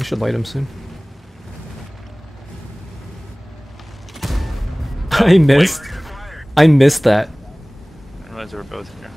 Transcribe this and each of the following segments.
I should light him soon. I missed. I missed that. I realized they were both here.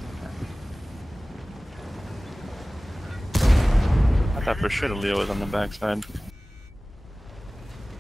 I thought for sure the Leo was on the backside.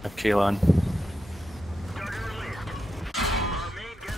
Of Kalon.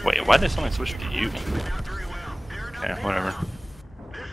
Wait, why did someone switch to you? Okay, whatever.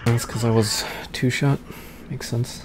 That's because I was two shot. Makes sense.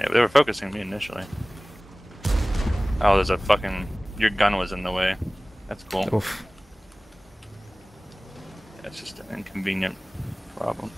Yeah, they were focusing me initially. Oh, there's a fucking... Your gun was in the way. That's cool. Oof. That's just an inconvenient problem.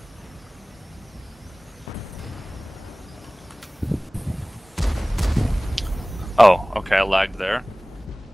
Oh, okay, I lagged there.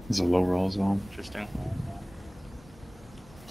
There's a low roll as well. Interesting.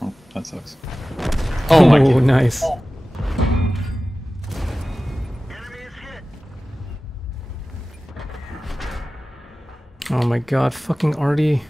Oh, that sucks. Oh, oh nice. Oh my god, fucking Artie.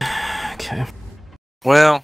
Okay. Well,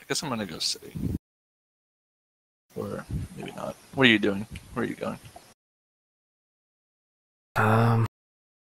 I guess I'm gonna go city. Or maybe not. What are you doing? Where are you going? Um,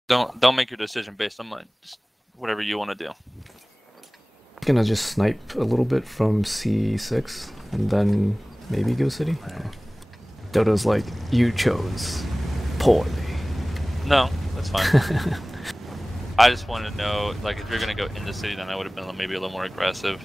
Don't don't make your decision based on mine. Just whatever you want to do. I'm gonna just snipe a little bit from C6 and then maybe go city. Dodo's like, you chose poorly. No, that's fine. I just want to know, like, if you're gonna go in the city, then I would have been maybe a little more aggressive.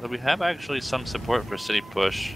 But we have actually some support for city push.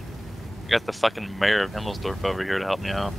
We got the fucking mayor of Himmelsdorf over here to help me out.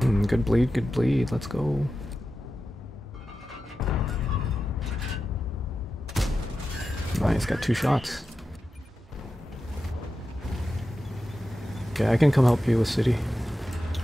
Mm, good bleed, good bleed. Let's go. Nice, got two shots. Okay, I can come help you with city.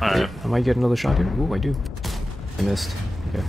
Alright. I might get another shot here. Ooh, I do. I missed. Okay.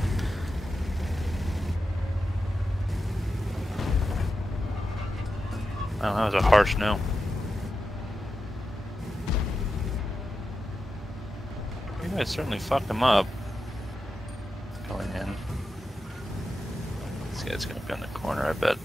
Oh, that was a harsh no. Guys certainly fucked him up. Going in. This guy's gonna be on the corner, I bet.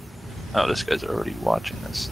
Oh, this guy's already watching this.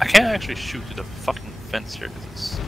I can't actually shoot through the fucking fence here because it's.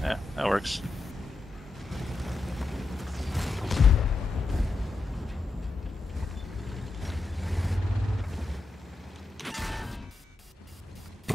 Yeah, that works.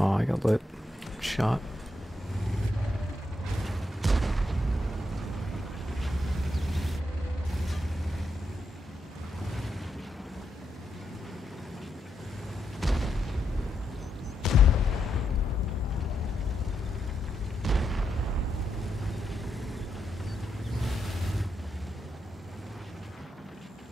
Oh, I got lit. Shot.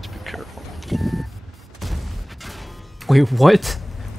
Just be careful. Wait, what?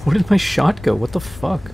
Where did my shot go? What the fuck?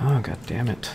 Oh, god damn it.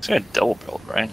This guy double build, right?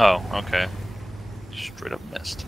Oh, okay. Straight up missed.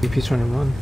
DP's trying to run.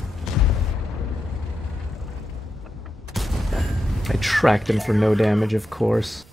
I tracked him for no damage, of course.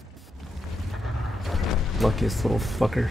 Luckiest little fucker.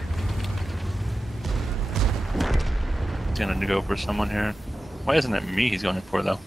He's gonna go for someone here. Why isn't it me he's going for though?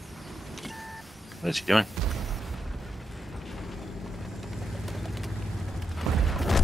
What is he doing?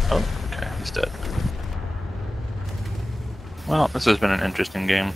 Oh, okay, he's dead. Well, this has been an interesting game.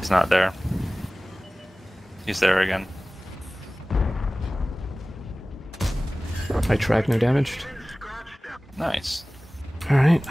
He's not there. He's there again. I track no damage. Nice. Alright,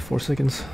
four seconds.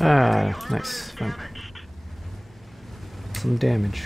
Ah, nice. Fine. Some damage.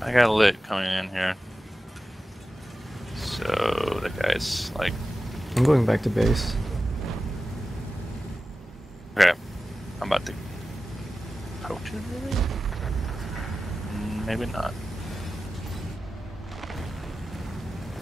I got lit coming in here. So the guy's like, I'm going back to base. okay, I'm about to poach it maybe? Mm, Maybe not.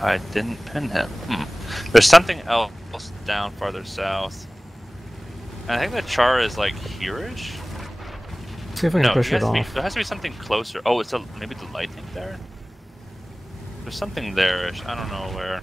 I didn't pin him. Hmm. There's something else down farther south. And I think the char is like here-ish? See if I can No, push it it has be, off. there has to be something closer. Oh, it's a, maybe the lighting there? There's something there-ish. I don't know where.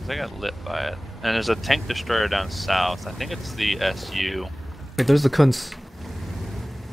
'Cause I got lit by it. And there's a tank destroyer down south. I think it's the SU. Wait, there's the Kunz.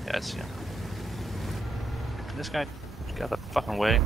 Yeah, SU. This guy got the fucking way.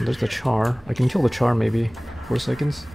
There's the Char. I can kill the Char maybe. Four seconds.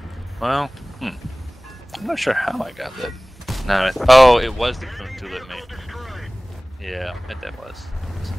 Well, hmm. I'm not sure how I got that. No, oh, it was the Kunt who lit me. Yeah, it that was.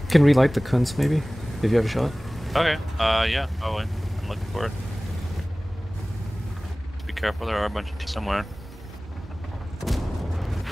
Can relight the Kunz maybe? If you have a shot. Okay, uh, yeah, oh, wait. I'm looking for it. Be careful, there are a bunch of somewhere.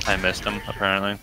I missed them, apparently.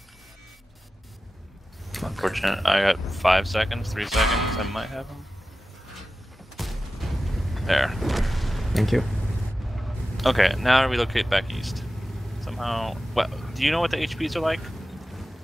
Unfortunate. I got five seconds, three seconds, I might have them. There. Thank you. Okay, now relocate back east. Somehow, well, do you know what the HPs are like?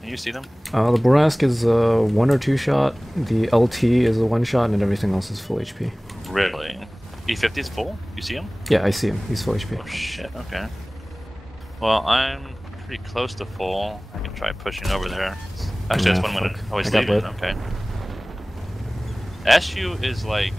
Can you see them? Uh, the Bourrasque is a one or two shot. The LT is a one shot, and everything else is full HP. Really? E50 is full? You see him? Yeah, I see him. He's full HP. Oh shit, okay. Well, I'm pretty close to full. I can try pushing over there. Actually, Yeah, that's one I'm gonna always I got leave Okay. SU is like.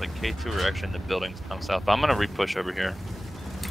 Like K2 are actually in the buildings down south. I'm gonna re-push over here.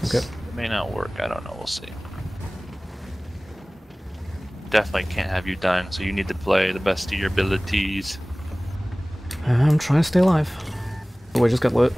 Okay. It may not work, I don't know, we'll see. Definitely can't have you dying, so you need to play the best of your abilities. Uh, I'm trying to stay alive. Oh, I just got lit.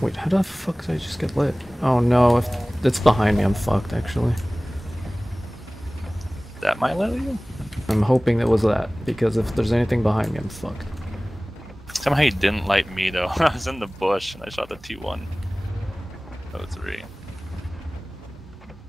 Wait, how the fuck did I just get lit? Oh no, if it's behind me, I'm fucked actually. That might let you? I'm hoping it was that, because if there's anything behind me, I'm fucked. Somehow he didn't light me though. I was in the bush and I shot the T1. 03.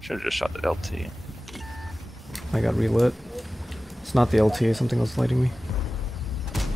Should've just shot the LT. I got relit. It's not the LT, something was lighting me.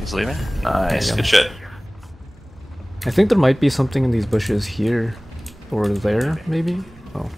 He's leaving? Nice, Yeah. good shit. I think there might be something in these bushes here. Or there, maybe? Oh.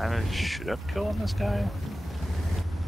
I should have kill on this guy.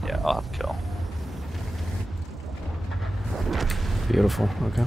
Yeah, I'll have kill. Beautiful, okay.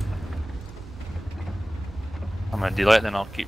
I'm gonna delight, then I'll keep.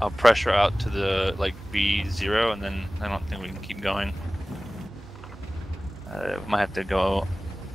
I'll pressure out to the like B zero, and then I don't think we can keep going. Uh, might have to go.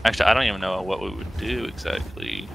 Actually, I don't even know what we would do exactly.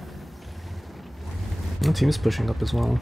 The team is pushing up as well.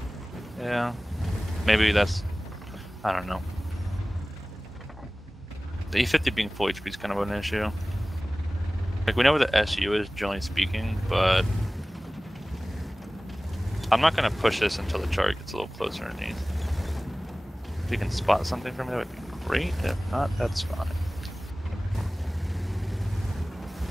Yeah, maybe that's. I don't know. The E50 being full HP is kind of an issue. Like we know where the SU is, generally speaking, but I'm not gonna push this until the chart gets a little closer underneath. If you can spot something for me, that would be great. If not, that's fine.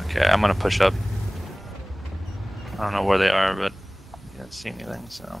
Okay, I'm gonna push up. I don't know where they are, but I didn't see anything, so.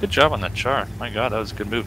Good job on that char. My god, that was a good move.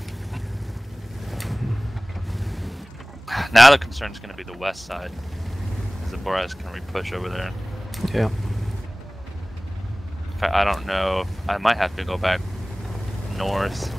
Now the concern is going to be the west side. Because the Boras can re-push over there. Yeah. Fact, I don't know. I might have to go back north.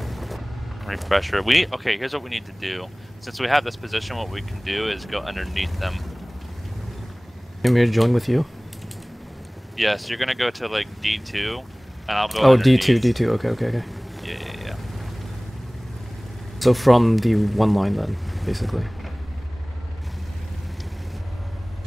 Refresher. We okay. Here's what we need to do. Since we have this position, what we can do is go underneath them. You want me to join with you? Yes, you're gonna go to like D2, and I'll go. Oh, D2. D2, okay, okay, okay. Yeah, yeah, yeah, So from the one line then, basically.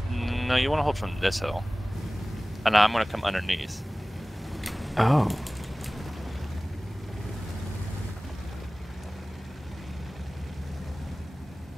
Mm, no, you want to hold from this hill. And I'm going to come underneath. Oh.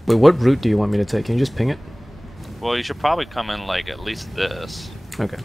Wait, what route do you want me to take? Can you just ping it? Well, you should probably come in like at least this. Okay.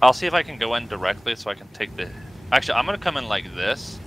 I'll see if I can go in directly so I can take the... Actually, I'm going to come in like this.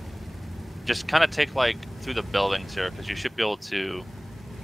Just kind of take like through the buildings here because you should be able to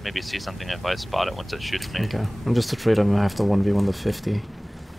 maybe see something if I spot it once it shoots me. Okay. I'm just afraid I'm gonna have to 1v1 the 50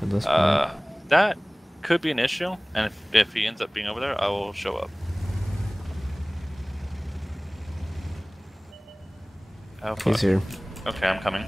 at this point. Uh, that could be an issue, and if, if he ends up being over there, I will show up. Oh, fuck. He's here. Okay, I'm coming.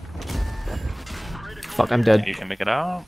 Fuck, I'm dead. You can make it out.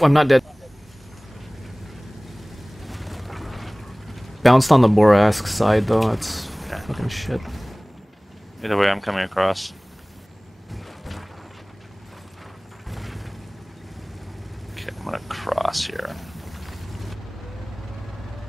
Oh, I'm not dead. Bounced on the Bourrasque side though, that's Yeah. fucking shit. Either way, I'm coming across. Okay, I'm gonna cross here.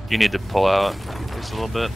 You need to pull out just a little bit.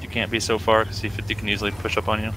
You can't be so far because E50 can easily push up on you.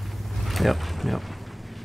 Yep, yep.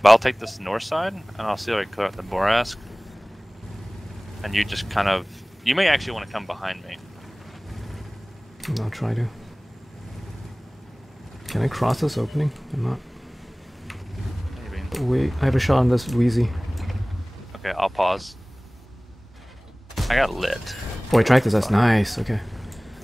But I'll take this north side and I'll see if I can clear out the Bourrasque. And you just kind of. You may actually want to come behind me. I'll try to. Can I cross this opening? I'm not. Maybe. Wait, I have a shot on this Wheezy. Okay, I'll pause. I got lit. Oh, I tracked this. That's nice. Okay.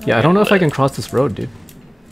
Yeah, I don't know if I can cross this road, dude.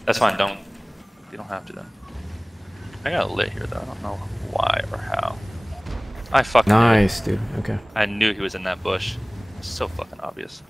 That's fine. Don't. You don't have to then. I got lit here though. I don't know why or how. I fucking knew. Nice, dude. Okay. I knew he was in that bush. So fucking obvious.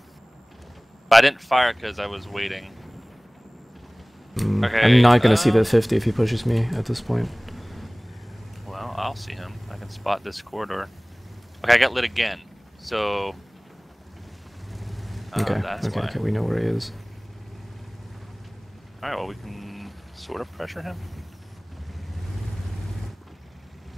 But I didn't fire because I was waiting. Mm, Okay, I'm not gonna see uh, the 50 if he pushes me at this point. Well, I'll see him. I can spot this corridor. Okay, I got lit again. So. Uh, Okay, that's okay, why. okay. We know where he is. Alright, well, we can sort of pressure him.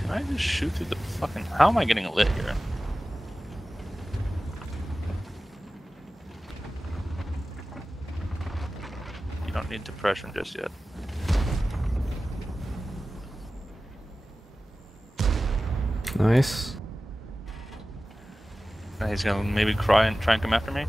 Can I just shoot through the fucking. How am I getting lit here? You don't need to pressure him just yet. Nice. Uh, He's gonna maybe cry and try and come after me.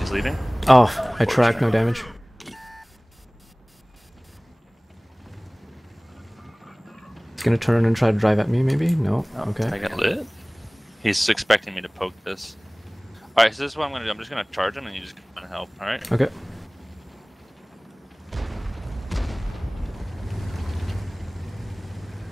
He's leaving. Oh, I tracked, no damage. He's gonna turn and try to drive at me, maybe? No. I Okay. I got lit. He's expecting me to poke this. Alright, so this is what I'm gonna do. I'm just gonna charge him and you just come and help, alright? Okay.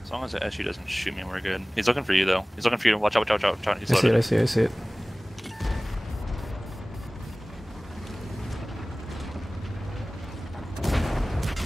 As long as the SU doesn't shoot me, we're good. He's looking for you though. He's looking for you. Watch out, watch out, watch out. He's I see it, I see it, I see it.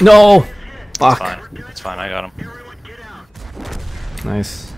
No! It's Fuck. fine. It's fine, I got him. Nice.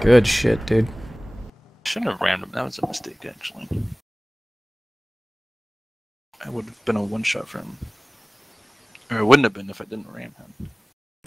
Good shit, dude. Shouldn't have rammed him. That was a mistake, actually. That would have been a one shot for him. Or it wouldn't have been if I didn't ram him.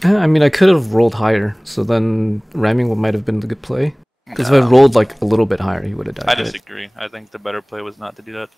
I mean, I could have rolled higher, so then ramming might have been the good play. Because if I rolled like a little bit higher, he would have died. I right? disagree. I think the better play was not to do that.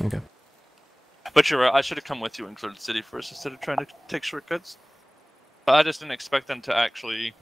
Okay. But you're right. I should have come with you and cleared the city first instead of trying to take shortcuts. But I just didn't expect them to actually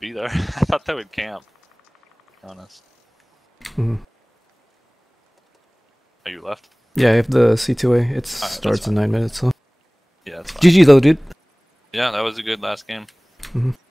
be there. I thought they would camp. to be honest. Mhm. Are you left? Yeah, I have the C2A. It right, starts in nine minutes. So. Yeah, that's fine. GG though, dude. Yeah, that was a good last game. Mm -hmm.